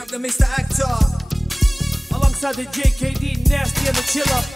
Up the Mr. Actor. Alongside the JKD, Nasty and the Chiller.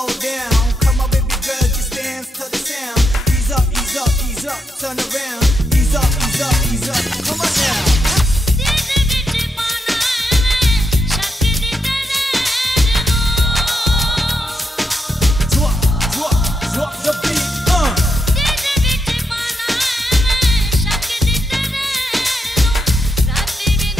Up, down.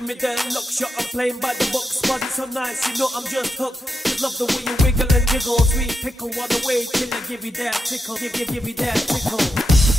Give me that look shot. I'm playing by the books. Body so nice, you know I'm just hooked. Just love the way you wiggle and jiggle. Sweet pickle all the way till I give you that tickle. Give, give, give me that tickle.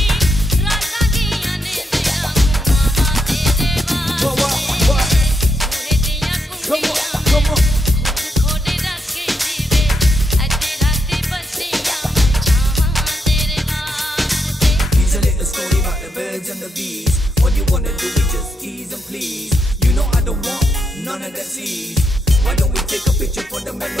The birds and the. What you wanna do is just ease and please. You know I don't want none of that seas. Why don't we take a picture for the melody,